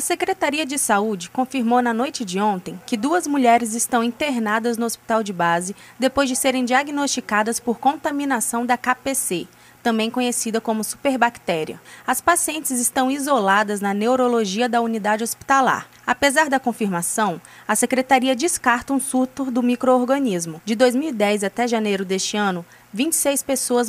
Secretaria de Saúde confirmou na noite de ontem que duas mulheres estão internadas no hospital de base depois de serem diagnosticadas por contaminação da KPC, também conhecida como superbactéria. As pacientes estão isoladas na neurologia da unidade hospitalar. Apesar da confirmação, a secretaria descarta um surto do microorganismo. De 2010 até janeiro deste ano, 26 pessoas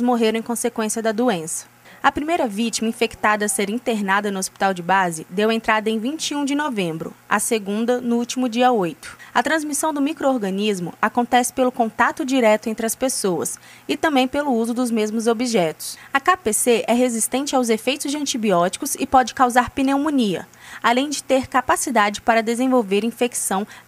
morreram em consequência da doença. A primeira vítima infectada a ser internada no hospital de base deu entrada em 21 de novembro, a segunda no último dia 8. A transmissão do microorganismo acontece pelo contato direto entre as pessoas e também pelo uso dos mesmos objetos. A KPC é resistente aos efeitos de antibióticos e pode causar pneumonia, além de ter capacidade para desenvolver infecção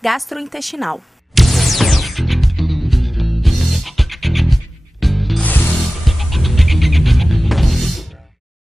gastrointestinal.